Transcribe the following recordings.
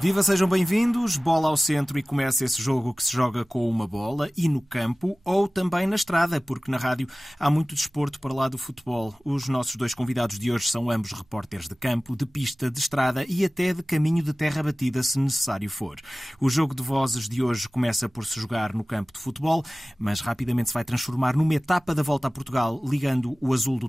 Viva, sejam bem-vindos. Bola ao centro e começa esse jogo que se joga com uma bola e no campo ou também na estrada, porque na rádio há muito desporto para lá do futebol. Os nossos dois convidados de hoje são ambos repórteres de campo, de pista, de estrada e até de caminho de terra batida, se necessário for. O jogo de vozes de hoje começa por se jogar no campo de futebol, mas rapidamente se vai transformar numa etapa da volta a Portugal, ligando o azul do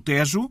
Tejo.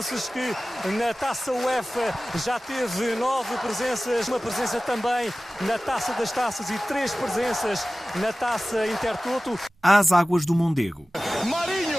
Belenenses que na taça UEFA já teve nove presenças, uma presença também também na Taça das Taças e três presenças na Taça Intertoto. Às águas do Mondego. Marinho,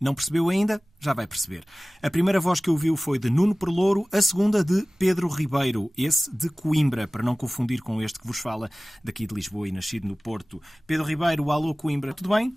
Não percebeu ainda? Já vai perceber. A primeira voz que ouviu foi de Nuno Perlouro, a segunda de Pedro Ribeiro, esse de Coimbra, para não confundir com este que vos fala daqui de Lisboa e nascido no Porto. Pedro Ribeiro, alô Coimbra, tudo bem?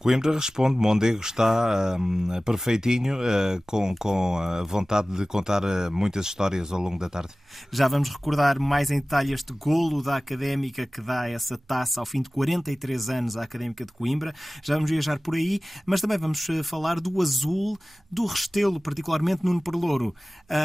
Coimbra responde, Mondego está um, perfeitinho, uh, com, com a vontade de contar uh, muitas histórias ao longo da tarde. Já vamos recordar mais em detalhe este golo da Académica que dá essa taça ao fim de 43 anos à Académica de Coimbra. Já vamos viajar por aí, mas também vamos uh, falar do azul, do Restelo, particularmente Nuno Perlouro.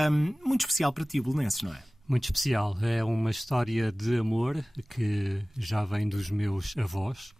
Um, muito especial para ti, Belenenses, não é? Muito especial. É uma história de amor que já vem dos meus avós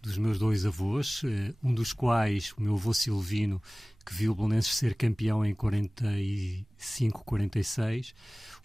dos meus dois avós, eh, um dos quais, o meu avô Silvino, que viu o Belenenses ser campeão em 45, 46.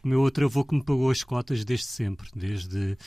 O meu outro avô que me pagou as cotas desde sempre, desde,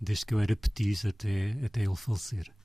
desde que eu era petis até, até ele falecer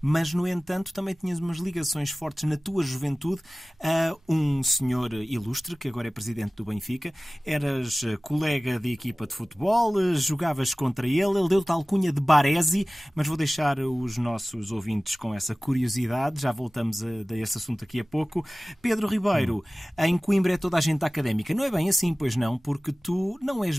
mas no entanto também tinhas umas ligações fortes na tua juventude a um senhor ilustre, que agora é presidente do Benfica. Eras eh, colega de equipa de futebol, eh, jogavas contra ele, ele deu-te alcunha de Baresi, mas vou deixar os nossos ouvintes com essa curiosidade, já voltamos a, a esse assunto aqui a pouco. Pedro Ribeiro, hum. em Coimbra é toda a gente académica. Não é bem assim, pois não, porque tu não és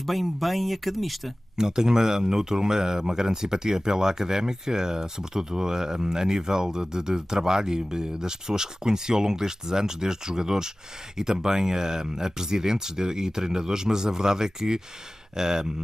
bem bem academista. Não tenho uma, nutro uma, uma grande simpatia pela académica, eh, sobretudo a, nível de, de, de, trabalho e das pessoas que conheci ao longo destes anos, desde jogadores e também a, a presidentes e treinadores, mas a verdade é que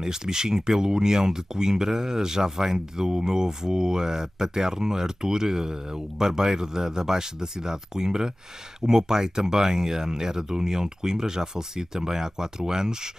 este bichinho pela União de Coimbra já vem do meu avô eh, paterno, Artur, eh, o barbeiro da, da Baixa da cidade de Coimbra. O meu pai também era da União de Coimbra, já falecido também há quatro anos.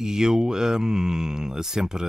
E eu sempre,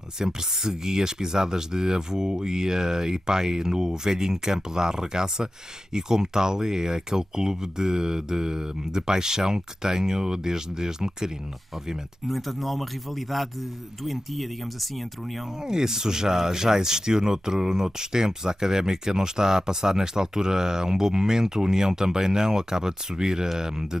sempre segui as pisadas de avô e, e pai no velhinho campo da Arregaça e, como tal, é aquele clube de, de, de paixão que tenho desde, desde pequenino, obviamente. Exatamente. No entanto, não há uma rivalidade doentia, digamos assim, entre a União. Isso já, já existiu noutro, noutros tempos. A académica não está a passar nesta altura um bom momento, a União também não, acaba de subir hum, de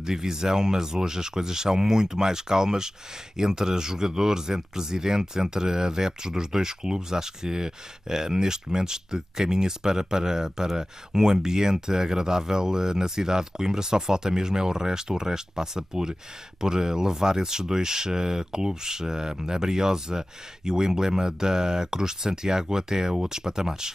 divisão, mas hoje as coisas são muito mais calmas entre jogadores, entre presidentes, entre adeptos dos dois clubes. Acho que eh, neste momento caminha-se para, para, para um ambiente agradável eh, na cidade de Coimbra. Só falta mesmo é o resto, o resto passa por, por eh, levar esses dois dois uh, clubes, uh, a Briosa e o emblema da Cruz de Santiago, até outros patamares.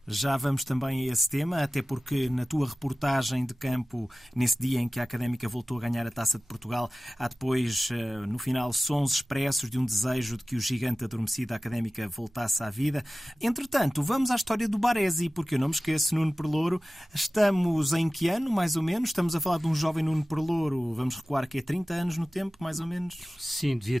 Já vamos também a esse tema, até porque na tua reportagem de campo, nesse dia em que a Académica voltou a ganhar a Taça de Portugal, há depois, eh, no final, sons expressos de um desejo de que o gigante adormecido da Académica voltasse à vida. Entretanto, vamos à história do Baresi, porque eu não me esqueço, Nuno Perlouro. Estamos em que ano, mais ou menos? Estamos a falar de um jovem Nuno Perlouro. Vamos recuar que é 30 anos no tempo, mais ou menos? Sim, devia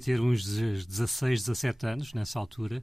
ter uns 16, 17 anos nessa altura.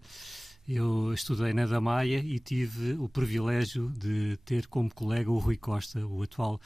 Eu estudei na Damaia e tive o privilégio de ter como colega o Rui Costa, o atual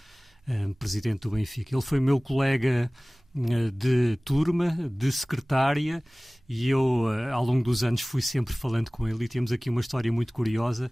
um, presidente do Benfica. Ele foi meu colega uh, de turma, de secretária, e eu, uh, ao longo dos anos, fui sempre falando com ele. E temos aqui uma história muito curiosa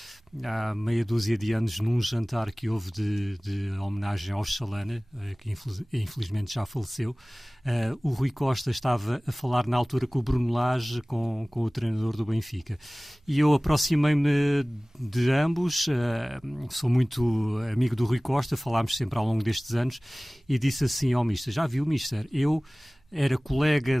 há meia dúzia de anos num jantar que houve de, de homenagem ao Chalana, eh, que infelizmente já faleceu. Uh, o Rui Costa estava a falar na altura com o Bruno Lage, com, com o treinador do Benfica. E eu aproximei-me de ambos, uh, sou muito amigo do Rui Costa, falámos sempre ao longo destes anos, e disse assim ao Mister, já viu, Mister, eu era colega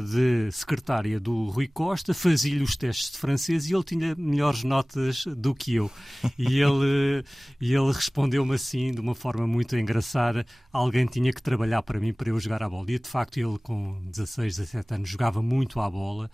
de secretária do Rui Costa, fazia-lhe os testes de francês e ele tinha melhores notas do que eu. E ele, e ele respondeu-me assim, de uma forma muito engraçada: alguém tinha que trabalhar para mim para eu jogar a bola. E de facto, ele, com 16, 17 anos, jogava muito à bola.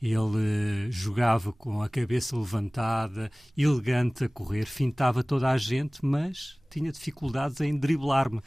Ele jogava com a cabeça levantada, elegante a correr, fintava toda a gente, mas tinha dificuldades em driblar-me.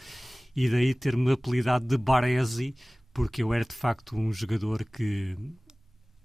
E daí ter-me apelidado de Baresi, porque eu era de facto um jogador que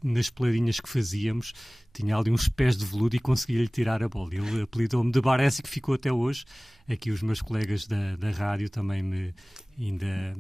nas peladinhas que fazíamos, tinha ali uns pés de veludo e conseguia-lhe tirar a bola. Ele apelidou-me de Baresi, que ficou até hoje. Aqui os meus colegas da, da rádio também me ainda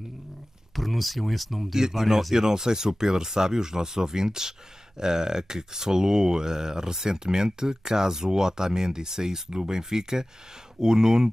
pronunciam esse nome de Baresi. Eu não, eu não sei se o Pedro sabe, os nossos ouvintes, que, que, se falou uh, recentemente, caso o Otamendi saísse do Benfica, o Nuno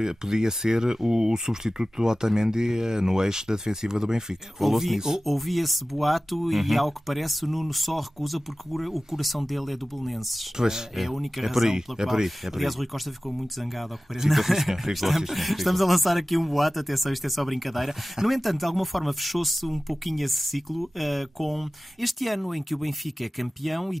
podia ser o, substituto do Otamendi eh, no eixo da defensiva do Benfica. Ouvi, ouvi, esse boato uhum. e, ao que parece, o Nuno só recusa porque o coração dele é do Belenenses. Pois, é, é, a única é razão aí, pela é qual. Aí, é Aliás, o Rui Costa ficou muito zangado ao que parece. Ficou, ficou, ficou, estamos, estamos a lançar aqui um boato, atenção, isto é só brincadeira. No entanto, de alguma forma fechou-se um pouquinho esse ciclo uh, com este ano em que o Benfica é campeão e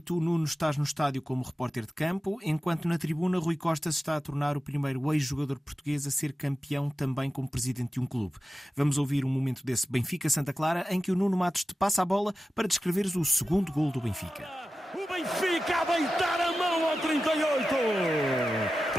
tu, Nuno, estás no estádio como repórter de campo, enquanto na tribuna Rui Costa se está a tornar o primeiro ex-jogador jogador português a ser campeão também como presidente de um clube. Vamos ouvir um momento desse Benfica-Santa Clara em que o Nuno Matos te passa a bola para descreveres o segundo gol do Benfica. O Benfica a deitar a mão ao 38.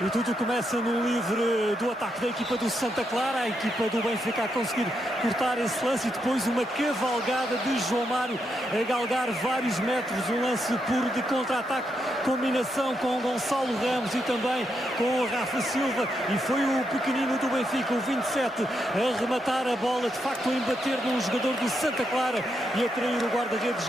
E tudo começa no livre do ataque da equipa do Santa Clara, a equipa do Benfica a conseguir cortar esse lance e depois uma cavalgada de João Mário a galgar vários metros, um lance puro de contra-ataque, combinação com Gonçalo Ramos e também com Rafa Silva e foi o pequenino do Benfica, o 27, a rematar a bola, de facto a embater num jogador do Santa Clara e a trair o guarda-redes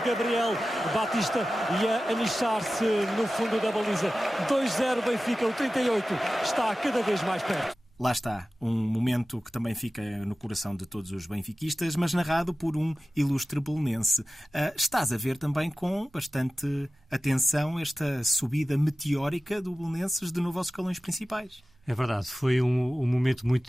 Gabriel Batista e a anichar-se no fundo da baliza. 2-0 Benfica, o 38 está cada vez mais perto. Lá está, um momento que também fica no coração de todos os benfiquistas, mas narrado por um ilustre belenense. Uh, estás a ver também com bastante atenção esta subida meteórica do Belenenses de novo aos escalões principais. É verdade, foi um, um momento muito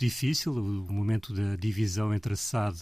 difícil, o momento da divisão entre a SAD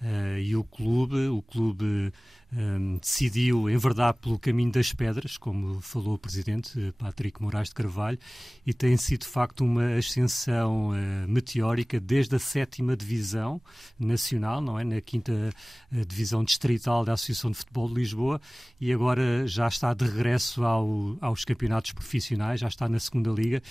uh, e o clube. O clube um, decidiu enverdar pelo caminho das pedras, como falou o presidente Patrick Moraes de Carvalho, e tem sido de facto uma ascensão uh, meteórica desde a sétima divisão nacional, não é, na quinta uh, divisão distrital da Associação de Futebol de Lisboa, e agora já está de regresso ao, aos campeonatos profissionais, já está na segunda liga,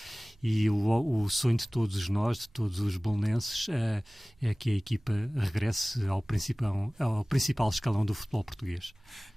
e o, o sonho de todos nós, de todos os bolonenses, uh, é que a equipa regresse ao principal, ao principal escalão do futebol português português.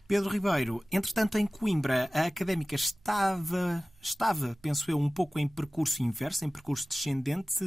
Pedro Ribeiro, entretanto, em Coimbra, a académica estava, estava, penso eu, um pouco em percurso inverso, em percurso descendente,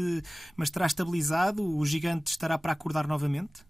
mas terá estabilizado? O gigante estará para acordar novamente?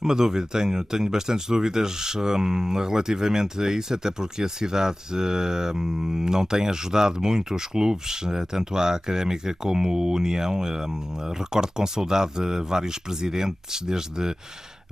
Uma dúvida, tenho, tenho bastantes dúvidas hum, relativamente a isso, até porque a cidade hum, não tem ajudado muito os clubes, eh, tanto a Académica como a União. Hum, recordo com saudade vários presidentes, desde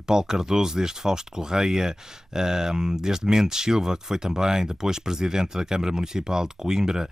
Paulo Cardoso, desde Fausto Correia, desde Mendes Silva, que foi também depois presidente da Câmara Municipal de Coimbra,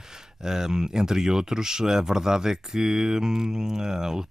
entre outros. A verdade é que hum,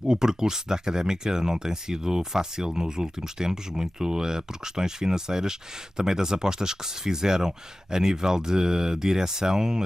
o percurso da académica não tem sido fácil nos últimos tempos, muito eh, por questões financeiras, também das apostas que se fizeram a nível de direção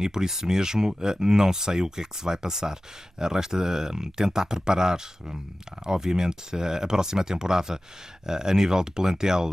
e por isso mesmo eh, não sei o que é que se vai passar. Resta hum, tentar preparar, hum, obviamente, a próxima temporada a nível de plantel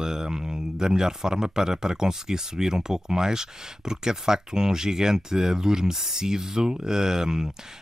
da melhor forma para, para conseguir subir um pouco mais, porque é de facto um gigante adormecido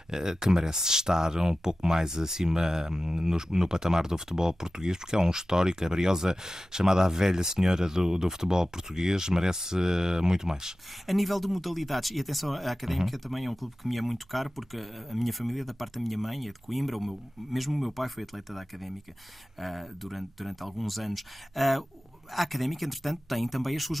eh, que merece estar um pouco mais acima no, no, patamar do futebol português, porque é um histórico, a briosa chamada a velha senhora do, do futebol português, merece eh, muito mais. A nível de modalidades, e atenção, a Académica uhum. também é um clube que me é muito caro, porque a minha família, da parte da minha mãe, é de Coimbra, o meu, mesmo o meu pai foi atleta da Académica uh, durante, durante alguns anos. Uh, a Académica, entretanto, tem também as suas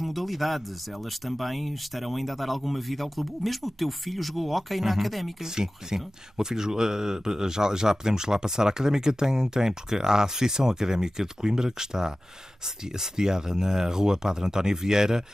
modalidades. Elas também estarão ainda a dar alguma vida ao clube. Mesmo o teu filho jogou hockey na uhum. Académica. Sim, correto? sim. O filho, uh, já, já podemos lá passar. A Académica tem, tem, porque há a Associação Académica de Coimbra, que está sediada na Rua Padre António Vieira,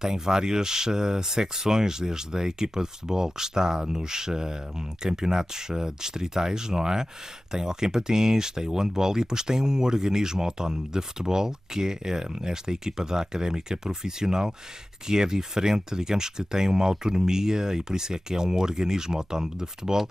tem várias uh, secções, desde a equipa de futebol que está nos uh, campeonatos uh, distritais, não é? Tem o em patins, tem o handball e depois tem um organismo autónomo de futebol, que é esta equipa da Académica Profissional, que é diferente, digamos que tem uma autonomia e por isso é que é um organismo autónomo de futebol.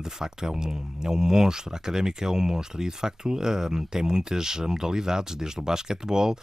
de facto, é um, é um monstro. A Académica é um monstro e, de facto, tem muitas modalidades, desde o basquetebol,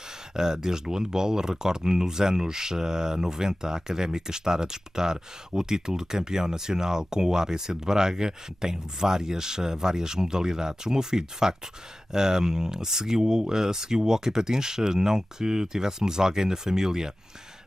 desde o handball. Recordo-me nos anos 90 a Académica estar a disputar o título de campeão nacional com o ABC de Braga. Tem várias, eh, várias modalidades. O meu filho, de facto, um, ehm, seguiu, uh, seguiu o hockey patins, não que tivéssemos alguém na família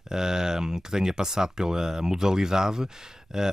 Uh, que tenha passado pela modalidade,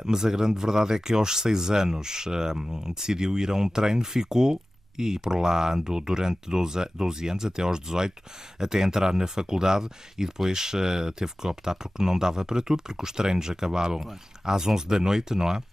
mas a grande verdade é que aos seis anos uh, decidiu ir a um treino, ficou e por lá andou durante 12, 12 anos, até aos 18, até entrar na faculdade e depois uh, teve que optar porque não dava para tudo, porque os treinos acabavam claro. às 11 da noite, não é?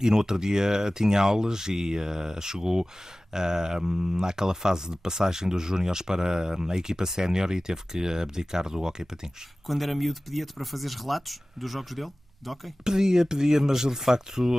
E no outro dia tinha aulas e uh, chegou uh, naquela fase de passagem dos júniores para a equipa sénior e teve que abdicar do hockey patins. Quando era miúdo, pedia-te para fazeres relatos dos jogos dele? De hockey? Pedia, pedia, mas de facto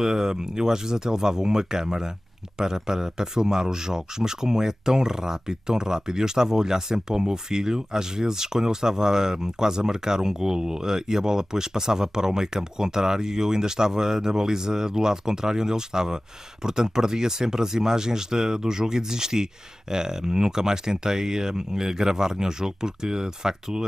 eu às vezes até levava uma câmara para, para, para filmar os jogos, mas como é tão rápido, tão rápido, eu estava a olhar sempre para o meu filho, às vezes quando ele estava hum, quase a marcar um golo uh, e a bola depois passava para o meio campo contrário e eu ainda estava na baliza do lado contrário onde ele estava. Portanto, perdia sempre as imagens de, do jogo e desisti. Uh, nunca mais tentei uh, gravar nenhum jogo porque, de facto,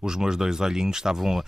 os meus dois olhinhos estavam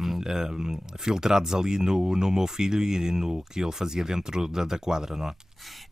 hum, filtrados ali no, no meu filho e no que ele fazia dentro da, da quadra, não é?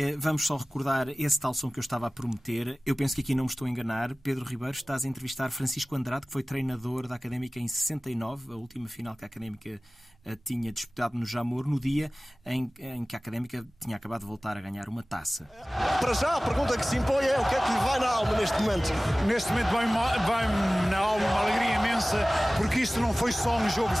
Eh, vamos só recordar esse tal som que eu estava a prometer. Eu penso que aqui não me estou a enganar. Pedro Ribeiro, estás a entrevistar Francisco Andrade, que foi treinador da Académica em 69, a última final que a Académica eh, tinha disputado no Jamor, no dia em, em, que a Académica tinha acabado de voltar a ganhar uma taça. Para já, a pergunta que se impõe é o que é que lhe vai na alma neste momento? Neste momento vai-me vai na alma uma alegria imensa, porque isto não foi só um jogo de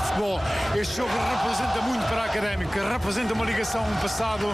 futebol. Este jogo representa muito para a Académica, representa uma ligação um passado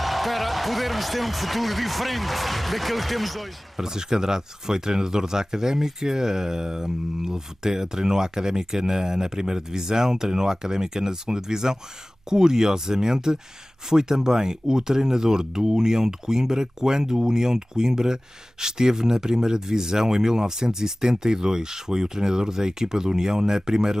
para podermos ter um futuro diferente daquele que temos hoje. Francisco Andrade foi treinador da Académica, eh, treinou a Académica na, na primeira divisão, treinou a Académica na segunda divisão, Curiosamente, foi também o treinador do União de Coimbra quando o União de Coimbra esteve na primeira divisão em 1972. Foi o treinador da equipa do União na primeira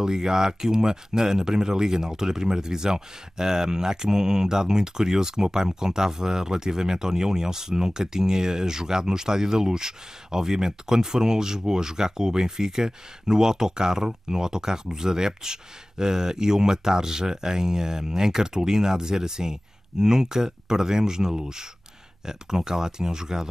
liga. Há aqui uma na, na primeira liga, na altura primeira divisão. há aqui um, um, dado muito curioso que o meu pai me contava relativamente à União. A União nunca tinha jogado no Estádio da Luz. Obviamente, quando foram a Lisboa jogar com o Benfica, no autocarro, no autocarro dos adeptos, uh, ia uma tarja em, uh, em cartolina a dizer assim: nunca perdemos na luz eh, porque nunca lá tinham jogado,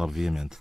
obviamente.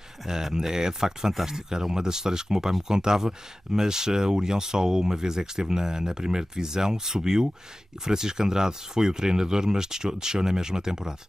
É de facto fantástico. Era uma das histórias que o meu pai me contava, mas a União só uma vez é que esteve na, na primeira divisão, subiu. Francisco Andrade foi o treinador, mas desceu na mesma temporada.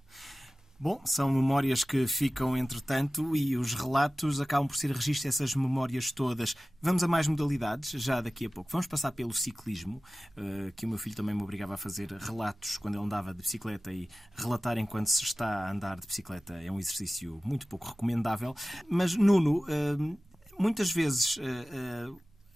Bom, são memórias que ficam entretanto e os relatos acabam por ser registro essas memórias todas. Vamos a mais modalidades já daqui a pouco. Vamos passar pelo ciclismo, eh, que o meu filho também me obrigava a fazer relatos quando ele andava de bicicleta e relatar enquanto se está a andar de bicicleta é um exercício muito pouco recomendável. Mas, Nuno, eh, muitas vezes eh,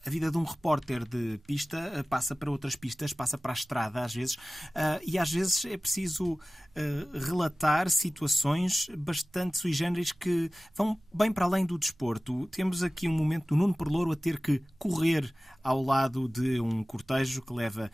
a vida de um repórter de pista eh, passa para outras pistas, passa para a estrada às vezes, eh, e às vezes é preciso eh, relatar situações bastante sui generis que vão bem para além do desporto. Temos aqui um momento do Nuno Perlouro a ter que correr ao lado de um cortejo que leva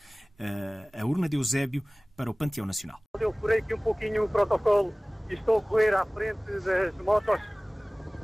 a urna de Eusébio para o Panteão Nacional. Eu furei aqui um pouquinho o protocolo e estou a correr à frente das motos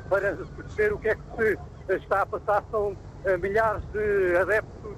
para perceber o que é que se está a passar. São milhares de adeptos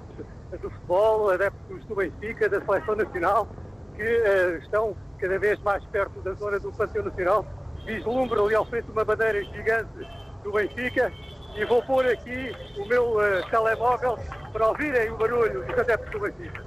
do futebol, adeptos do Benfica, da Seleção Nacional, que uh, estão cada vez mais perto da zona do Panteão Nacional. Vislumbro ali ao frente uma bandeira gigante do Benfica e vou pôr aqui o meu uh, telemóvel para ouvirem o barulho dos adeptos do Benfica.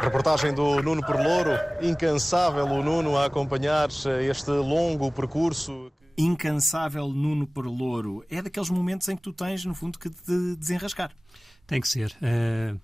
Reportagem do Nuno Perlouro, incansável o Nuno a acompanhar este longo percurso incansável Nuno Perlouro. É daqueles momentos em que tu tens, no fundo, que te desenrascar. Tem que ser. Uh,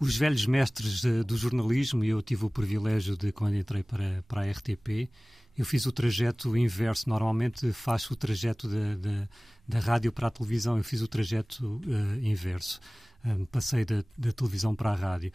os velhos mestres uh, do jornalismo, e eu tive o privilégio de, quando entrei para, para a RTP, eu fiz o trajeto inverso. Normalmente faço o trajeto da, da, da rádio para a televisão, eu fiz o trajeto uh, inverso. Um, passei da, da, televisão para a rádio.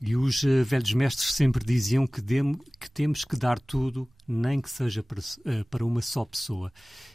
E os uh, velhos mestres sempre diziam que, que, temos que dar tudo, nem que seja para, uh, para uma só pessoa.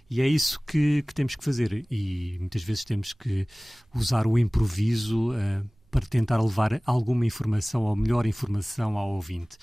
E é isso que, que, temos que fazer. E muitas vezes temos que usar o improviso uh, para tentar levar alguma informação ou melhor informação ao ouvinte.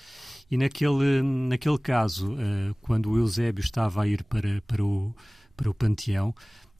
E naquele, naquele caso, quando o Eusébio estava a ir para, para, o, para o Panteão,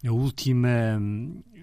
a última,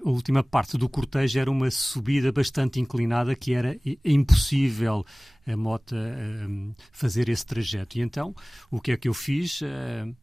a última parte do cortejo era uma subida bastante inclinada que era impossível a moto uh, fazer esse trajeto. E então, o que é que eu fiz? Uh,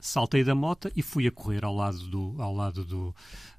saltei da moto e fui a correr ao lado do, ao lado do,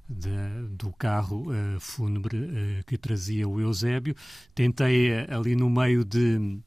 de, do carro uh, fúnebre que trazia o Eusébio. Tentei ali no meio de,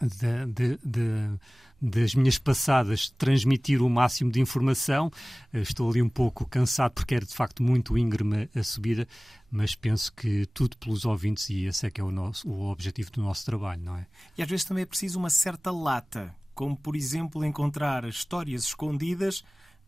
de, de, das minhas passadas transmitir o máximo de informação. Eh, estou ali um pouco cansado porque era de facto muito íngreme a subida, mas penso que tudo pelos ouvintes e esse é que é o, nosso, o objetivo do nosso trabalho, não é? E às vezes também é preciso uma certa lata, como por exemplo encontrar histórias escondidas,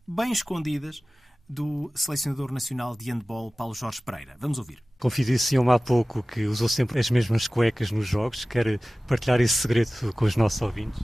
bem escondidas, do selecionador nacional de handball Paulo Jorge Pereira. Vamos ouvir. Confidenciou-me há pouco que usou sempre as mesmas cuecas nos jogos. Quer partilhar esse segredo com os nossos ouvintes?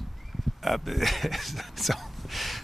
Ah, são,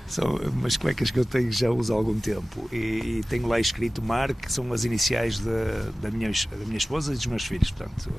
são umas cuecas que eu tenho já uso há algum tempo e, e tenho lá escrito Mar, que são as iniciais da, da, minha, da minha esposa e dos meus filhos. Portanto,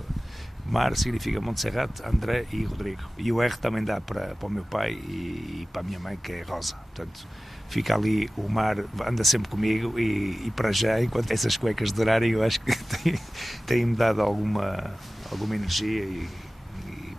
Mar significa Montserrat, André e Rodrigo. E o R também dá para, para o meu pai e, e para a minha mãe, que é Rosa. Portanto, fica ali, o mar anda sempre comigo e, e para já, enquanto essas cuecas durarem, eu acho que tem-me tem dado alguma, alguma energia e,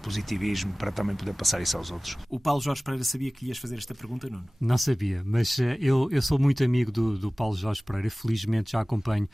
positivismo para também poder passar isso aos outros. O Paulo Jorge Pereira sabia que ias fazer esta pergunta, Nuno? Não sabia, mas uh, eu, eu sou muito amigo do, do Paulo Jorge Pereira. Felizmente já acompanho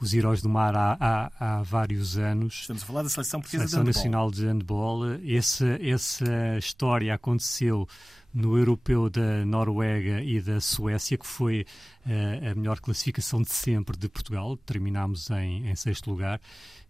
os Heróis do Mar há, há, há vários anos. Estamos a falar da Seleção Portuguesa Seleção de Nacional de Handball. Esse, essa história aconteceu no europeu da Noruega e da Suécia, que foi uh, a melhor classificação de sempre de Portugal. Terminámos em, em sexto lugar.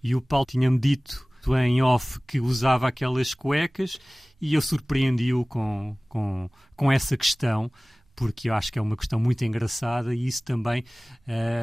E o Paulo tinha-me dito em off que usava aquelas cuecas e eu surpreendi-o com, com, com essa questão porque eu acho que é uma questão muito engraçada e isso também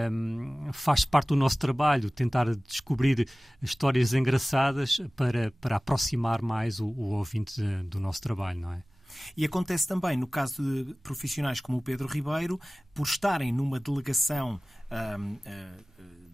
um, faz parte do nosso trabalho, tentar descobrir histórias engraçadas para, para aproximar mais o, o ouvinte do nosso trabalho, não é? E acontece também no caso de profissionais como o Pedro Ribeiro, por estarem numa delegação um, uh,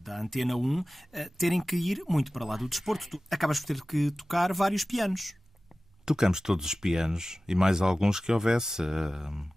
da Antena 1, uh, terem que ir muito para lá do desporto. Tu acabas por ter que tocar vários pianos. Tocamos todos os pianos e mais alguns que houvesse, eh,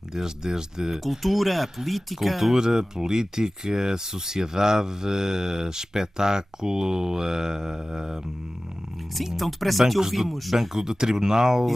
desde. desde cultura, política. Cultura, política, sociedade, espetáculo. Sim, tão depressa que ouvimos. Do, banco de tribunal.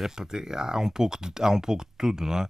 É, há, um pouco de, há um pouco de tudo, não é?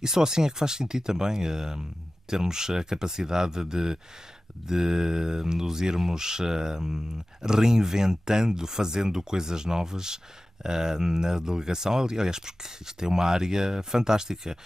E só assim é que faz sentido também termos a capacidade de de nos irmos uh, reinventando, fazendo coisas novas uh, na delegação. Aliás, porque isto é uma área fantástica.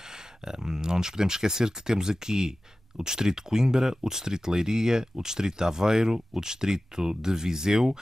Uh, não nos podemos esquecer que temos aqui o Distrito de Coimbra, o Distrito de Leiria, o Distrito de Aveiro, o Distrito de Viseu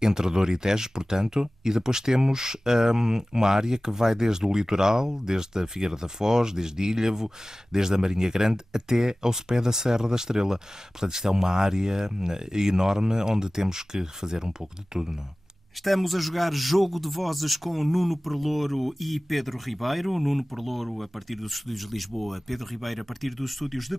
entre Douro e Tejo, portanto, e depois temos um, uma área que vai desde o litoral, desde a Figueira da Foz, desde Ilhavo, desde a Marinha Grande, até ao pé da Serra da Estrela. Portanto, isto é uma área hum, enorme onde temos que fazer um pouco de tudo, não é? Estamos a jogar jogo de vozes com Nuno Perlouro e Pedro Ribeiro. Nuno Perlouro a partir dos estúdios de Lisboa, Pedro Ribeiro a partir dos estúdios de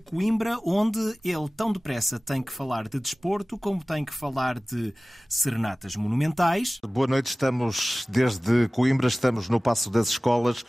Coimbra, onde ele tão depressa tem que falar de desporto como tem que falar de serenatas monumentais. Boa noite, estamos desde Coimbra, estamos no Passo das Escolas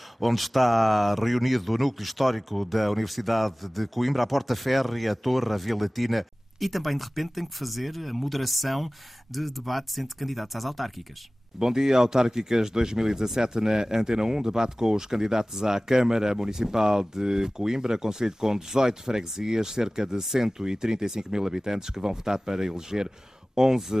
onde está reunido o núcleo histórico da Universidade de Coimbra, a Porta Férrea, a Torre, a Via Latina e também, de repente, tem que fazer a moderação de debates entre candidatos às autárquicas. Bom dia, autárquicas 2017 na Antena 1, debate com os candidatos à Câmara Municipal de Coimbra, conselho com 18 freguesias, cerca de 135 mil habitantes que vão votar para eleger 11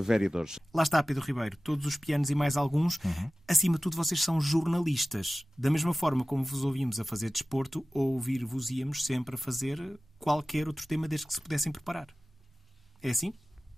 vereadores. Lá está, Pedro Ribeiro, todos os pianos e mais alguns. Uhum. Acima de tudo, vocês são jornalistas. Da mesma forma como vos ouvimos a fazer desporto, ouvir-vos íamos sempre a fazer qualquer outro tema desde que se pudessem preparar. É assim?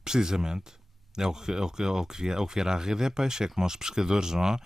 Precisamente. É o que, é o que, é o que, vier, é o que vier à rede é peixe, é como os pescadores, não?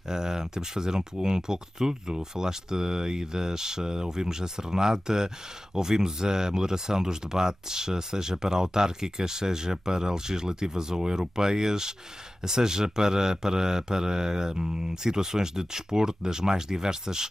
Uh, temos de fazer um, um, pouco de tudo. Falaste aí das. Uh, ouvimos a serenata, ouvimos a moderação dos debates, uh, seja para autárquicas, seja para legislativas ou europeias, seja para, para, para um, situações de desporto das mais diversas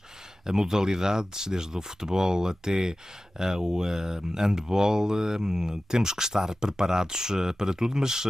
modalidades, desde o futebol até uh, o uh, handball. Uh, temos que estar preparados para tudo, mas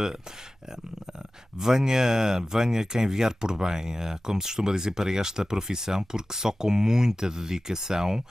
venha, venha quem vier por bem, como se costuma dizer para esta profissão, porque só com muita dedicação,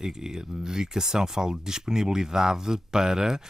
e, dedicação falo de disponibilidade para,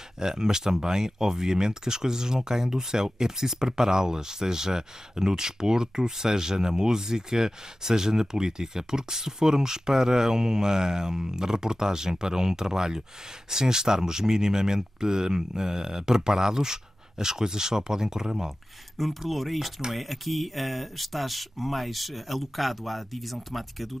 mas também, obviamente, que as coisas não caem do céu. É preciso prepará-las, seja no desporto, seja na música, seja na política, porque se formos para uma reportagem, para um trabalho, sem estarmos minimamente uh, preparados, as coisas só podem correr mal. Nuno Perlouro, é isto, não é? Aqui uh, estás mais uh, alocado à divisão temática do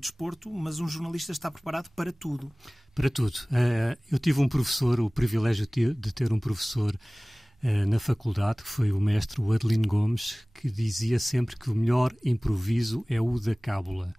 desporto, mas um jornalista está preparado para tudo. Para tudo. Uh, eu tive um professor, o privilégio de ter um professor na faculdade, que foi o mestre Adelino Gomes, que dizia sempre que o melhor improviso é o da cábula.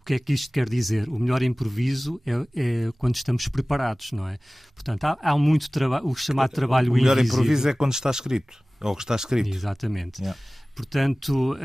O que é que isto quer dizer? O melhor improviso é, é quando estamos preparados, não é? Portanto, há, há muito trabalho, o chamado trabalho O melhor invisível. improviso é quando está escrito, ou que está escrito. Exatamente. Yeah. Portanto, uh,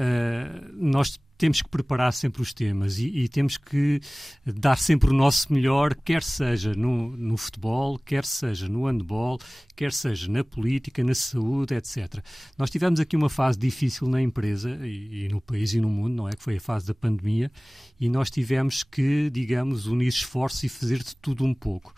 nós temos que preparar sempre os temas e, e, temos que dar sempre o nosso melhor, quer seja no, no, futebol, quer seja no handball, quer seja na política, na saúde, etc. Nós tivemos aqui uma fase difícil na empresa e, e no país e no mundo, não é? Que foi a fase da pandemia e nós tivemos que, digamos, unir esforços e fazer de tudo um pouco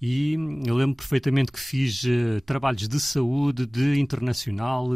e eu lembro perfeitamente que fiz uh, trabalhos de saúde, de internacional,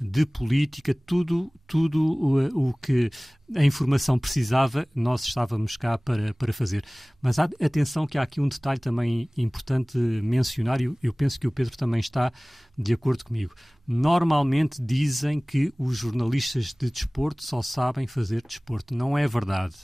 de política, tudo, tudo uh, o que a informação precisava, nós estávamos cá para, para fazer. Mas há, atenção que há aqui um detalhe também importante mencionar, e eu, eu penso que o Pedro também está de acordo comigo. Normalmente dizem que os jornalistas de desporto só sabem fazer desporto. Não é verdade.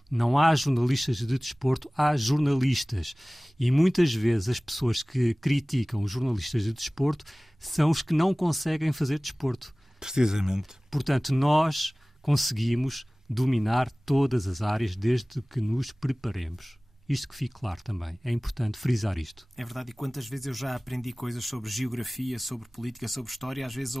Não há jornalistas de desporto, há jornalistas. E muitas vezes as pessoas que criticam os jornalistas de desporto são os que não conseguem fazer desporto. Precisamente. Portanto, nós conseguimos dominar todas as áreas desde que nos preparemos. Isto que fique claro também. É importante frisar isto. É verdade. E quantas vezes eu já aprendi coisas sobre geografia, sobre política, sobre história, às vezes a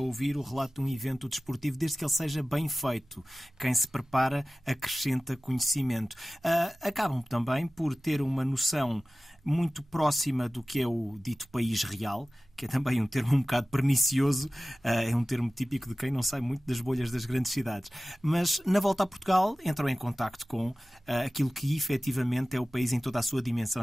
ouvir o relato de um evento desportivo, desde que ele seja bem feito. Quem se prepara acrescenta conhecimento. Uh, acabam também por ter uma noção muito próxima do que é o dito país real, que é também um termo um bocado pernicioso, eh, é um termo típico de quem não sai muito das bolhas das grandes cidades. Mas na volta a Portugal entram em contacto com eh, aquilo que efetivamente é o país em toda a sua dimensão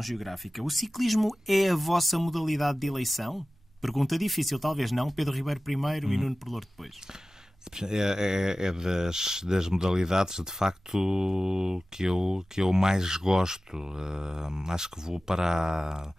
geográfica. O ciclismo é a vossa modalidade de eleição? Pergunta difícil, talvez não. Pedro Ribeiro primeiro hum. e Nuno Perlour depois. É, é, é das, das, modalidades de facto que eu, que eu mais gosto. Uh, acho que vou para a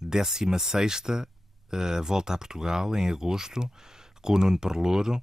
16 uh, volta a Portugal em agosto com o Nuno Perlouro.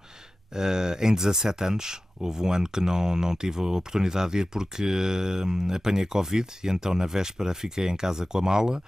Uh, em 17 anos, houve um ano que não, não tive a oportunidade de ir porque uh, apanhei Covid e então na véspera fiquei em casa com a mala.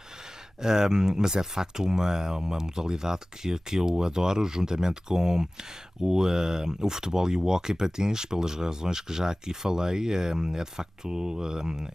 Um, mas é de facto uma, uma modalidade que, que eu adoro, juntamente com o, uh, o futebol e o hockey patins, pelas razões que já aqui falei. é de facto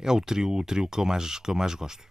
é o trio, o trio que, eu mais, que eu mais gosto.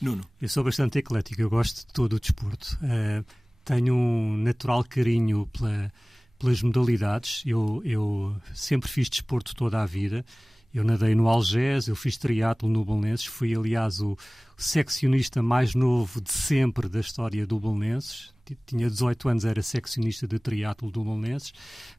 Nuno. Eu sou bastante eclético, eu gosto de todo o desporto. Uh, tenho um natural carinho pela, pelas modalidades. Eu, eu sempre fiz desporto toda a vida. Eu nadei no Algés, eu fiz triatlo no Belenenses, fui aliás o seccionista mais novo de sempre da história do Belenenses. Tinha 18 anos, era seccionista de triatlo do Belenenses.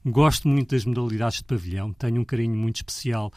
Gosto muito das modalidades de pavilhão, tenho um carinho muito especial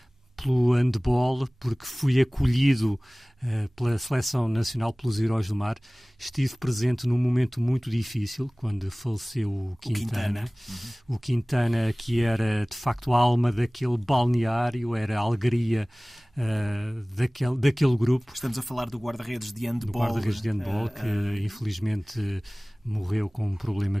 pelo handball, porque fui acolhido uh, pela Seleção Nacional pelos Heróis do Mar. Estive presente num momento muito difícil, quando faleceu o Quintana. O Quintana, uhum. o Quintana que era de facto a alma daquele balneário, era a alegria uh, daquele, daquele grupo. Estamos a falar do guarda-redes de handball. Do guarda-redes de handball, uh, que infelizmente morreu com um problema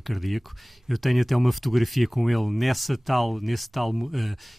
cardíaco. Eu tenho até uma fotografia com ele nessa tal, nesse tal uh,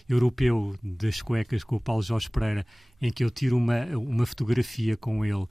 europeu das cuecas com o Paulo Jorge Pereira, em que eu tiro uma, uma fotografia com ele,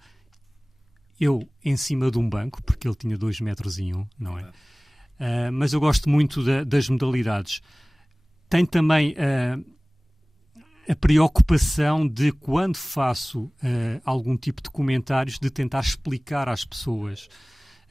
eu em cima de um banco, porque ele tinha dois metros e um, não é? Uh, mas eu gosto muito da, das modalidades. Tem também uh, a preocupação de, quando faço algum tipo de comentários, de tentar explicar às pessoas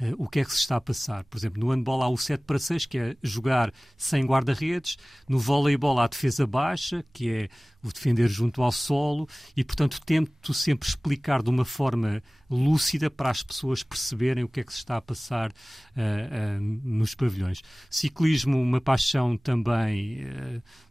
uh, o que é que se está a passar. Por exemplo, no handball há o 7 para 6, que é jogar sem guarda-redes. No voleibol há a defesa baixa, que é o defender junto ao solo. E, portanto, tento sempre explicar de uma forma lúcida para as pessoas perceberem o que é que se está a passar uh, uh, nos pavilhões. Ciclismo, uma paixão também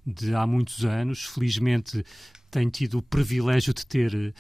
de há muitos anos. Felizmente, tenho tido o privilégio de ter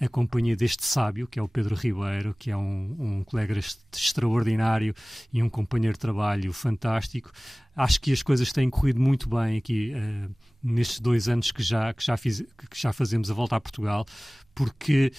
a companhia deste sábio, que é o Pedro Ribeiro, que é um, um colega extraordinário e um companheiro de trabalho fantástico. Acho que as coisas têm corrido muito bem aqui uh, nestes dois anos que já, que, já fiz, que já fazemos a volta a Portugal, porque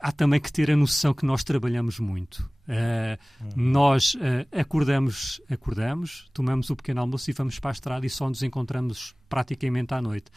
há também que ter a noção que nós trabalhamos muito. Uh, nós uh, acordamos, acordamos, tomamos o pequeno almoço e vamos para a estrada e só nos encontramos praticamente à noite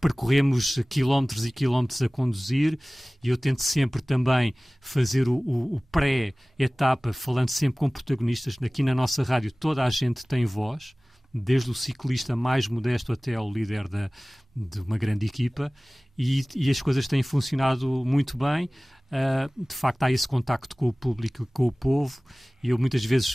percorremos quilómetros e quilómetros a conduzir e eu tento sempre também fazer o, o, o pré-etapa, falando sempre com protagonistas. Aqui na nossa rádio toda a gente tem voz, desde o ciclista mais modesto até ao líder da, de uma grande equipa, e, e as coisas têm funcionado muito bem. Uh, de facto, há esse contacto com o público, com o povo, e eu muitas vezes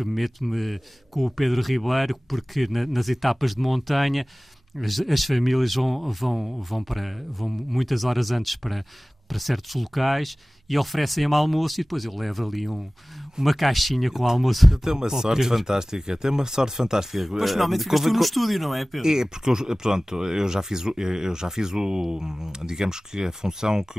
meto-me com o Pedro Ribeiro, porque na, nas etapas de montanha as, as, famílias vão, vão, vão, para, vão muitas horas antes para, para certos locais e oferecem-me almoço e depois eu levo ali um, uma caixinha com almoço. Tem uma sorte fantástica, tem uma sorte fantástica. Mas finalmente ficas tu no estúdio, não é, Pedro? É, porque eu, pronto, eu já fiz, eu já fiz o, digamos que a função que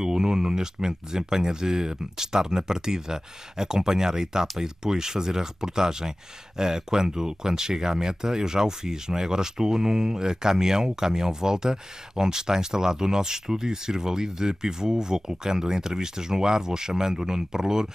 o Nuno neste momento desempenha de, de estar na partida, acompanhar a etapa e depois fazer a reportagem uh, quando, quando chega à meta, eu já o fiz, não é? Agora estou num uh, caminhão, o caminhão volta, onde está instalado o nosso estúdio e sirvo ali de pivô, vou colocando entrevistas no ar, vou chamando o Nuno Perlour,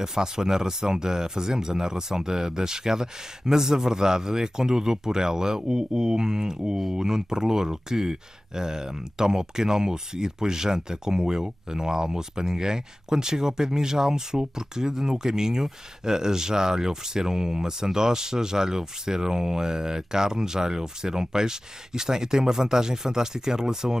faço a narração da, fazemos a narração da, da chegada, mas a verdade é que quando eu dou por ela, o, o, o Nuno Perlour, que uh, toma o pequeno almoço e depois janta como eu, não há almoço para ninguém, quando chega ao pé de mim já almoçou, porque no caminho uh, já lhe ofereceram uma sandocha, já lhe ofereceram uh, carne, já lhe ofereceram peixe, e tem, uma vantagem fantástica em relação a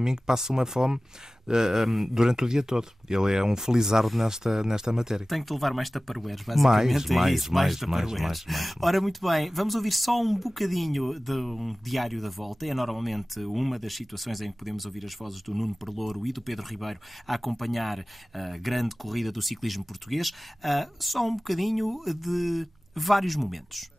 mim, que passa uma fome um, durante o dia todo. Ele é um felizardo nesta, nesta matéria. Tem que levar mais taparueres, basicamente. Mais, é mais, isso, mais, mais, mais, mais, Ora, muito bem, vamos ouvir só um bocadinho de um diário da volta. É normalmente uma das situações em que podemos ouvir as vozes do Nuno Perlouro e do Pedro Ribeiro a acompanhar a grande corrida do ciclismo português. Uh, só um bocadinho de vários momentos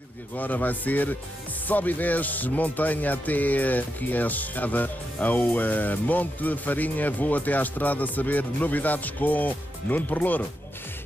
partir de agora vai ser sobe e desce, montanha até aqui a chegada ao uh, Monte Farinha. Vou até à estrada saber novidades com Nuno Perlouro.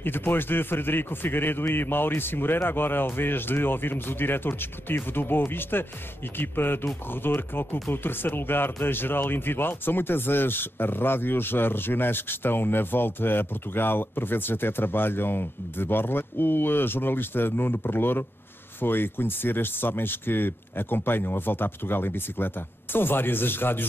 E depois de Frederico Figueiredo e Maurício Moreira, agora ao vez de ouvirmos o diretor desportivo do Boa Vista, equipa do corredor que ocupa o terceiro lugar da geral individual. São muitas as rádios regionais que estão na volta a Portugal, por vezes até trabalham de borla. O eh, jornalista Nuno Perlouro foi conhecer estes homens que acompanham a Volta a Portugal em bicicleta? São várias as rádios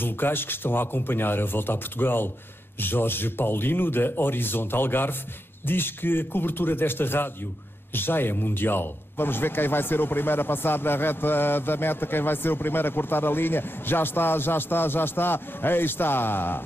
locais que estão a acompanhar a Volta a Portugal. Jorge Paulino, da Horizonte Algarve, diz que a cobertura desta rádio já é mundial. Vamos ver quem vai ser o primeiro a passar na reta da meta, quem vai ser o primeiro a cortar a linha. Já está, já está, já está. Aí está.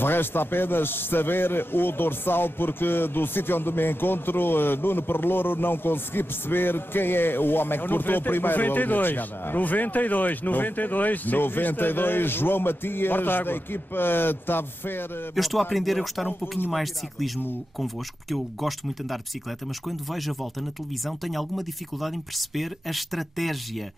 Resta apenas saber o dorsal, porque do sítio onde me encontro, eh, Nuno Perlouro, não consegui perceber quem é o homem que é cortou 90, primeiro 92, 92, 92, 92, João Matias, da equipa Tafer. Eu estou a aprender a gostar um pouquinho mais de ciclismo convosco, porque eu gosto muito de andar de bicicleta, mas quando vejo a volta na televisão tenho alguma dificuldade em perceber a estratégia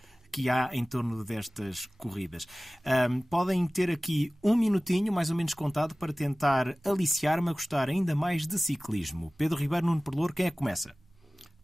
que há em torno destas corridas. Um, podem ter aqui um minutinho, mais ou menos contado, para tentar aliciar-me a gostar ainda mais de ciclismo. Pedro Ribeiro, Nuno Perlour, quem é que começa?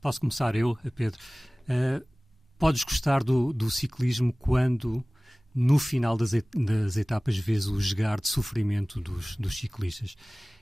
Posso começar eu, Pedro. Uh, podes gostar do, do ciclismo quando no final das, das etapas vês o esgar de sofrimento dos, dos ciclistas.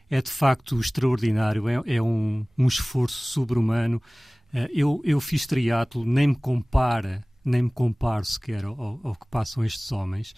É de facto extraordinário, é, é um, um, esforço sobre-humano. Uh, eu, eu fiz triatlo, nem me compara nem me comparo sequer ao, ao que passam estes homens.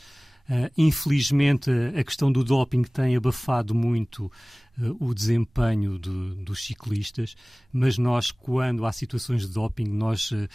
Uh, infelizmente, a questão do doping tem abafado muito uh, o desempenho do, dos ciclistas, mas nós, quando há situações de doping, nós uh,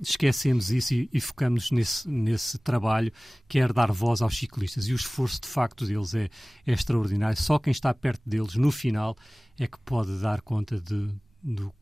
esquecemos isso e, e focamos nesse, nesse trabalho que é dar voz aos ciclistas. E o esforço, de facto, deles é, é extraordinário. Só quem está perto deles, no final, é que pode dar conta de, do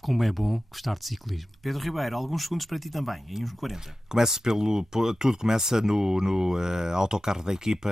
como é bom gostar de ciclismo. Pedro Ribeiro, alguns segundos para ti também, em uns 40. Começo pelo, tudo começa no, no uh, autocarro da equipa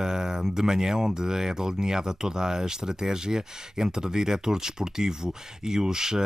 de manhã, onde é delineada toda a estratégia entre diretor desportivo e os uh,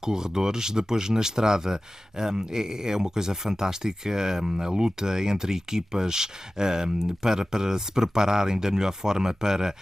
corredores. Depois, na estrada, um, é, é, uma coisa fantástica um, a luta entre equipas um, para, para se prepararem da melhor forma para,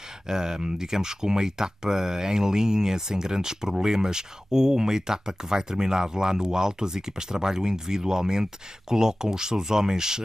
digamos, com uma etapa em linha, sem grandes problemas, ou uma etapa que vai terminar lá no alto. As equipas trabalham individualmente, colocam os seus homens uh,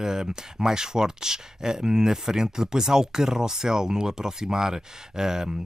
mais fortes uh, na frente. Depois há o carrossel no aproximar uh,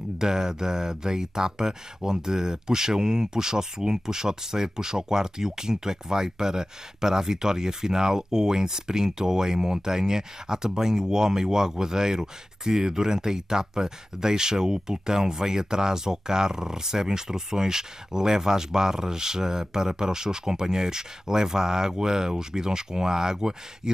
da, da, da, etapa, onde puxa um, puxa o segundo, puxa o terceiro, puxa o quarto e o quinto é que vai para, para a vitória final, ou em sprint ou em montanha. Há também o homem, o aguadeiro, que durante a etapa deixa o pelotão, vem atrás ao carro, recebe instruções, leva as barras eh, para, para os seus companheiros, leva a água, os bidões com a água, e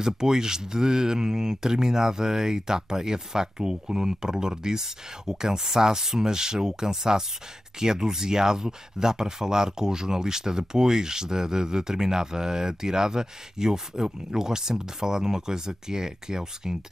depois de hum, terminada a etapa, é de facto o que o Nuno Perlor disse, o cansaço, mas o cansaço que é doseado, dá para falar com o jornalista depois de, de, de determinada tirada, e eu, eu, eu gosto sempre de falar numa coisa que é, que é o seguinte: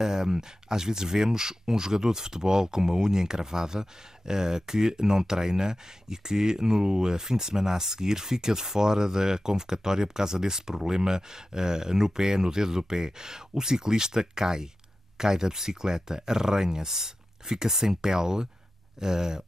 um, às vezes vemos um jogador de futebol com uma unha encravada uh, que não treina e que no uh, fim de semana a seguir fica de fora da convocatória por causa desse problema uh, no pé, no dedo do pé. O ciclista cai, cai da bicicleta, arranha-se, fica sem pele,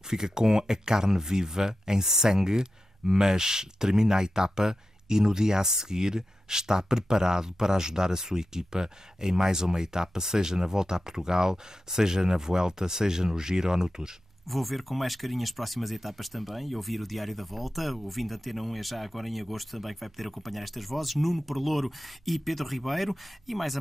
fica com a carne viva, em sangue, mas termina a etapa e no dia a seguir está preparado para ajudar a sua equipa em mais uma etapa, seja na volta a Portugal, seja na Vuelta, seja no Giro ou no Tour. Vou ver com mais carinho as próximas etapas também e ouvir o Diário da Volta. Ouvindo Antena 1 é já agora em agosto também que vai poder acompanhar estas vozes. Nuno Perlouro e Pedro Ribeiro. E mais a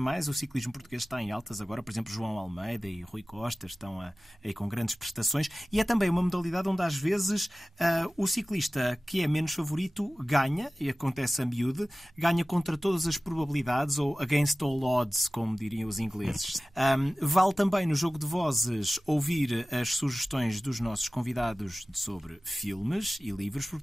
mais, o ciclismo português está em altas agora. Por exemplo, João Almeida e Rui Costa estão a, aí com grandes prestações. E é também uma modalidade onde às vezes uh, o ciclista que é menos favorito ganha, e acontece a miúde, ganha contra todas as probabilidades, ou against all odds, como diriam os ingleses. Um, vale também no jogo de vozes ouvir as sugestões dos nossos convidados sobre filmes e livros, porque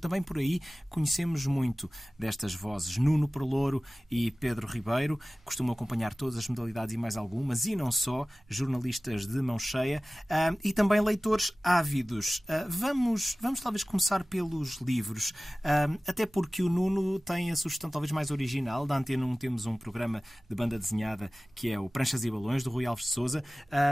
também por aí conhecemos muito destas vozes. Nuno Perlouro e Pedro Ribeiro costumam acompanhar todas as modalidades e mais algumas, e não só, jornalistas de mão cheia uh, e também leitores ávidos. Uh, vamos, vamos talvez começar pelos livros, uh, até porque o Nuno tem a sugestão talvez mais original. Da Antena 1 temos um programa de banda desenhada que é o Pranchas e Balões, do Rui Alves de Souza,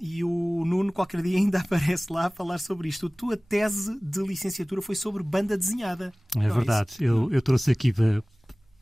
e o Nuno qualquer dia ainda aparece lá falar sobre isto. A tua tese de licenciatura foi sobre banda desenhada. É, é verdade. É eu, eu trouxe aqui para,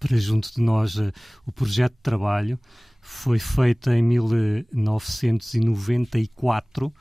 para junto de nós uh, o projeto de trabalho. Foi feito em 1994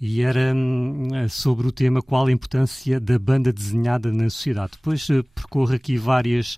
e era hum, sobre o tema qual a importância da banda desenhada na sociedade. Depois uh, percorro aqui várias,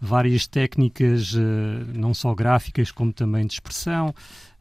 várias técnicas, não só gráficas, como também de expressão,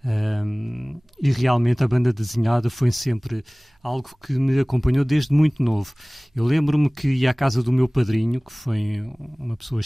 um, e realmente a banda desenhada foi sempre algo que me acompanhou desde muito novo. Eu lembro-me que ia à casa do meu padrinho, que foi uma pessoa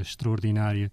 extraordinária,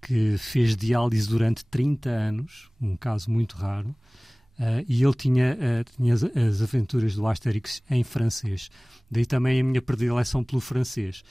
que fez diálise durante 30 anos, um caso muito raro, uh, e ele tinha, uh, tinha as, as, aventuras do Asterix em francês. Daí também a minha predileção pelo francês.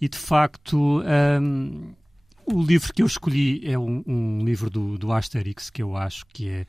E de facto. Um, o livro que eu escolhi é um, um livro do, do, Asterix, que eu acho que é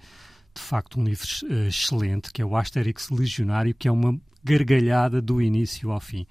de facto um livro uh, excelente, que é o Asterix Legionário, que é uma gargalhada do início ao fim.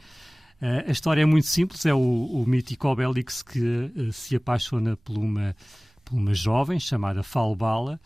Uh, a história é muito simples, é o, o mítico Obelix que uh, se apaixona por uma, por uma jovem chamada Falbala,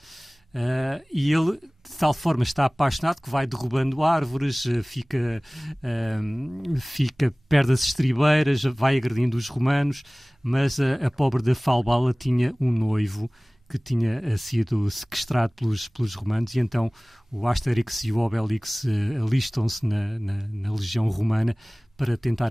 Uh, e ele, de tal forma, está apaixonado que vai derrubando árvores, uh, fica, uh, fica perto das estribeiras, vai agredindo os romanos, mas a, a pobre da Falbala tinha um noivo que tinha sido sequestrado pelos, pelos romanos, e então o Asterix e o Obelix alistam-se na, na, na, legião romana para tentar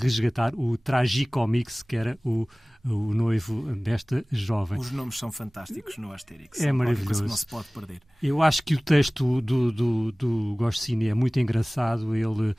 resgatar o Tragicomix, que era o o noivo desta jovem. Os nomes são fantásticos no Asterix. É maravilhoso. que não se pode perder. Eu acho que o texto do, do, do Goscinny é muito engraçado. Ele uh,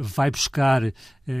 vai buscar uh,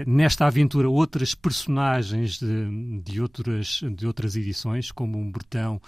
nesta aventura outras personagens de, de, outras, de outras edições, como um Bertão,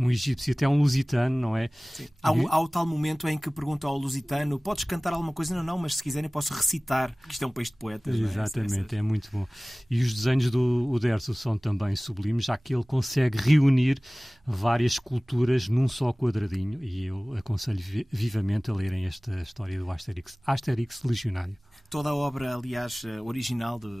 um egípcio, até um lusitano, não é? Sim. Há, um, há o tal momento em que pergunta ao lusitano: podes cantar alguma coisa? Não, não, mas se quiserem posso recitar, que isto é um país de poetas. É? Exatamente, é, é, muito bom. E os desenhos do Uderzo são também sublimes, já que ele consegue reunir várias culturas num só quadradinho. E eu aconselho vivamente a lerem esta história do Asterix. Asterix Legionário. Toda a obra, aliás, eh, original do,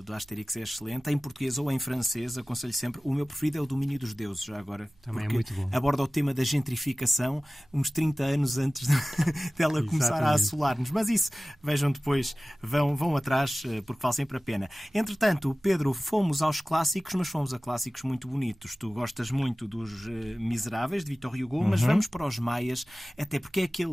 do Asterix é excelente, em português ou em francês, aconselho sempre. O meu preferido é o Domínio dos Deuses, já agora. Também é muito bom. Aborda o tema da gentrificação uns 30 anos antes dela começar a assolar-nos. Mas isso, vejam depois, vão, vão atrás, eh, porque vale sempre a pena. Entretanto, Pedro, fomos aos clássicos, mas fomos a clássicos muito bonitos. Tu gostas muito dos uh, Miseráveis, de Vitor Hugo, uhum. mas vamos para os Maias, até porque é aquele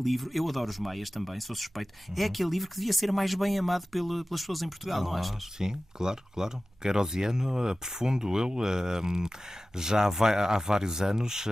livro, eu adoro os Maias também, sou suspeito, é uhum. é aquele livro que devia ser mais bem amado pela, pelas pessoas em Portugal, ah, não achas? Sim, claro, claro. Querosiano, profundo eu, já vai, há vários anos,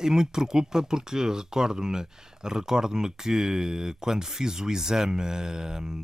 e muito preocupa porque recordo-me recordo-me que quando fiz o exame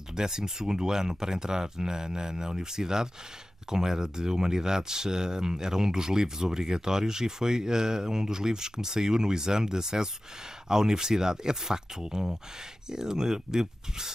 do 12 ano para entrar na, na, na universidade, como era de humanidades, era um dos livros obrigatórios e foi um dos livros que me saiu no exame de acesso à universidade. É de facto um.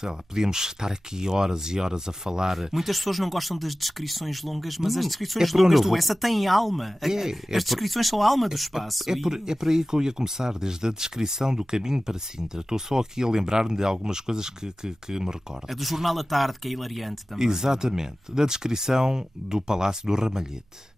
Lá, podíamos estar aqui horas e horas a falar. Muitas pessoas não gostam das descrições longas, mas hum, as descrições é longas do vou... essa têm alma. É, é as descrições são a alma do é, espaço. É, é, por, é por aí que eu ia começar, desde a descrição do caminho para Sintra. Estou só aqui a lembrar-me de algumas coisas que, que, que, me recordo. A do Jornal à Tarde, que é hilariante também. Exatamente. Da descrição do Palácio do Ramalhete.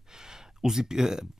Os, eh,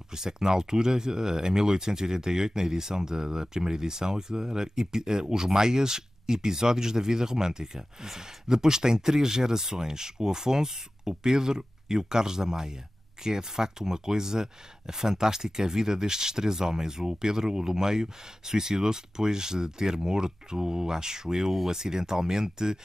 por isso é que na altura, eh, em 1888, na edição da, da primeira edição, era eh, os Maias episódios da vida romântica. Exato. Depois tem três gerações: o Afonso, o Pedro e o Carlos da Maia que é de facto uma coisa fantástica a vida destes três homens. O Pedro, o do meio, suicidou-se depois de ter morto, acho eu, acidentalmente, uh,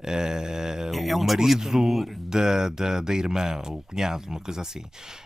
é, é um o marido da, da, da, irmã, o cunhado, uma coisa assim.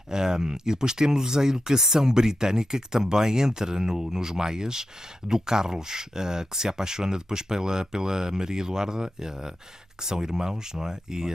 Um, e depois temos a educação britânica, que também entra no, nos Maias, do Carlos, uh, que se apaixona depois pela, pela Maria Eduarda, uh, que são irmãos, não é? E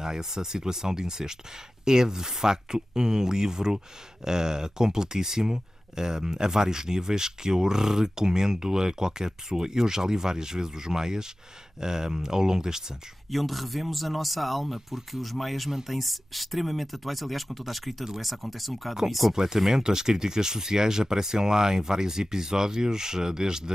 há essa situação de incesto é de facto um livro uh, completíssimo. Uh, a vários níveis que eu recomendo a qualquer pessoa. Eu já li várias vezes os Maias uh, ao longo destes anos e onde revemos a nossa alma, porque os maias mantêm-se extremamente atuais. Aliás, com toda a escrita do Essa acontece um bocado Com, isso. Completamente. As críticas sociais aparecem lá em vários episódios, eh, desde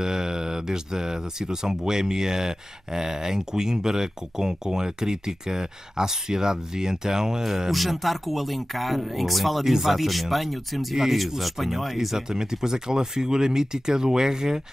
a, desde a situação boémia eh, em Coimbra, com, com a crítica à sociedade de então. Eh, o jantar com o Alencar, o, em que se fala de invadir. Espanha, de sermos invadidos pelos espanhóis. É. Exatamente. É? E depois aquela figura mítica do Ega,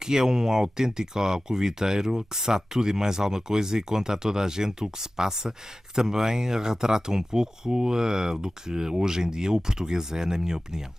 que é um autêntico alcoviteiro que sabe tudo e mais alguma coisa e conta a toda a gente o que se passa, que também retrata um pouco uh, do que hoje em dia o português é, na minha opinião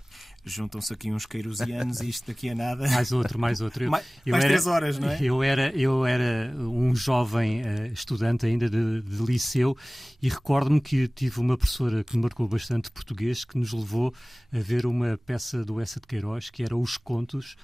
juntam-se aqui uns queirosianos e isto daqui a nada. Mais outro, mais outro. Eu, mais, eu mais era, três horas, não é? Eu era, eu era um jovem uh, estudante ainda de, de liceu e recordo-me que tive uma professora que me marcou bastante português que nos levou a ver uma peça do Essa de Queiroz que era Os Contos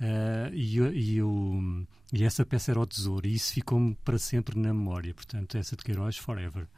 Uh, e, e, o, e, essa peça era o tesouro, e isso ficou-me para sempre na memória. Portanto, essa de Queiroz, forever.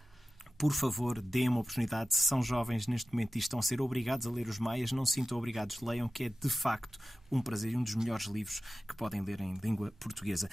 Por favor, deem uma oportunidade. Se são jovens neste momento e estão a ser obrigados a ler os Maias, não se sintam obrigados, leiam, que é de facto um prazer e um dos melhores livros que podem ler em língua portuguesa.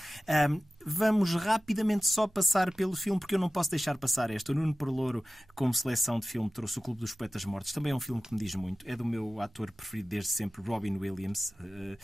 Um, vamos rapidamente só passar pelo filme, porque eu não posso deixar passar esta. O Nuno Perlouro, como seleção de filme, trouxe o Clube dos Poetas Mortos. Também é um filme que me diz muito. É do meu ator preferido desde sempre, Robin Williams. Uh,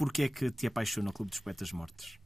Porquê é que te apaixona o Clube dos Poetas Mortos?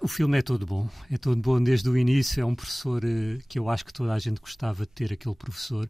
O filme é todo bom, é todo bom desde o início. É um professor eh, que eu acho que toda a gente gostava de ter, aquele professor.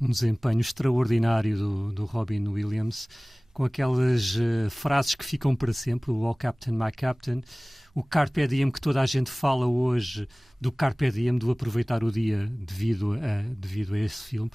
Um desempenho extraordinário do, do Robin Williams, com aquelas uh, frases que ficam para sempre: o All Captain, My Captain, o Carpe Diem, que toda a gente fala hoje do Carpe Diem, do aproveitar o dia devido a, devido a esse filme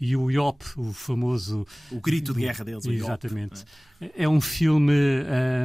e o Yop, o famoso. O grito de guerra deles, Exatamente. É? é um filme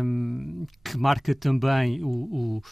um, que marca também o, o,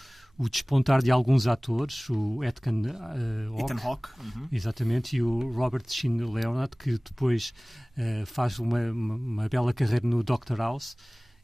o despontar de alguns atores, o Ethan uh, Ethan Hawke, uhum. exatamente, e o Robert Sheen Leonard, que depois uh, faz uma, uma, uma, bela carreira no Doctor House.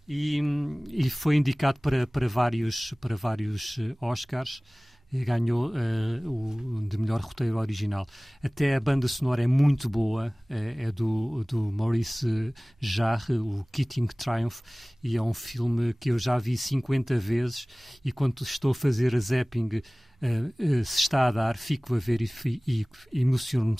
E, e foi indicado para, para vários, para vários Oscars ganhou uh, o de melhor roteiro original. Até a banda sonora é muito boa, é, é do, do Maurice Jarre, o Keating Triumph, e é um filme que eu já vi 50 vezes e quando estou a fazer a zapping uh, uh, se está a dar, fico a ver e, e, e emociono-me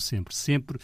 sempre. Sempre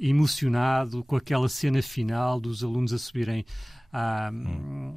emocionado com aquela cena final dos alunos a subirem à, hum.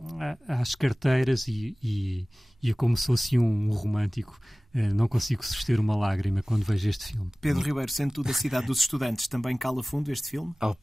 às carteiras e, e, e eu, como sou assim um romântico, eh, não consigo suster uma lágrima quando vejo este filme. Pedro Ribeiro, sendo tu da cidade dos estudantes, também cala fundo este filme? Oh,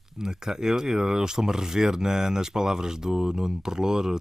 eu, eu, eu estou-me a rever na, nas palavras do Nuno Perlouro.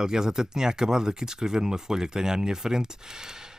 Aliás, até tinha acabado aqui de escrever numa folha que tenho à minha frente.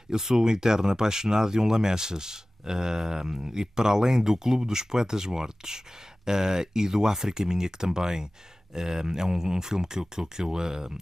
Eu sou um eterno apaixonado de um Lamechas. Uh, e para além do Clube dos Poetas Mortos uh, e do África Minha, que também é um, um filme que eu, que eu, que eu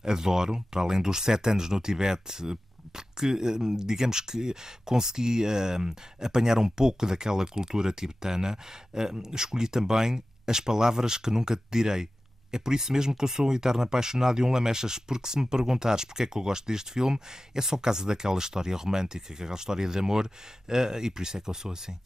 adoro, para além dos sete anos no Tibete, porque, digamos que consegui uh, apanhar um pouco daquela cultura tibetana, uh, escolhi também as palavras que nunca te direi. É por isso mesmo que eu sou um eterno apaixonado de um Lamechas, porque se me perguntares porque é que eu gosto deste filme, é só por causa daquela história romântica, aquela história de amor, uh, e por isso é que eu sou assim.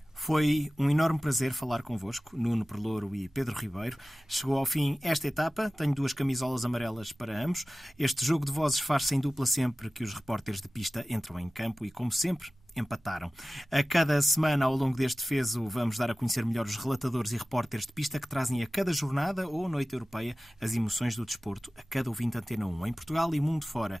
Foi um enorme prazer falar convosco, Nuno Perlouro e Pedro Ribeiro. Chegou ao fim esta etapa, tenho duas camisolas amarelas para ambos. Este jogo de vozes faz-se em dupla sempre que os repórteres de pista entram em campo e, como sempre, empataram. A cada semana, ao longo deste fezo, vamos dar a conhecer melhor os relatadores e repórteres de pista que trazem a cada jornada ou noite europeia as emoções do desporto a cada ouvinte Antena 1, em Portugal e mundo fora.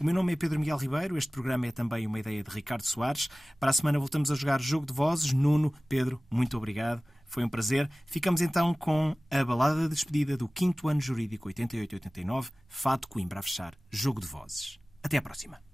O meu nome é Pedro Miguel Ribeiro, este programa é também uma ideia de Ricardo Soares. Para a semana voltamos a jogar Jogo de Vozes. Nuno, Pedro, muito obrigado. Foi um prazer. Ficamos então com a balada de despedida do 5 ano jurídico 88-89, Fato Coimbra a fechar, Jogo de Vozes. Até à próxima.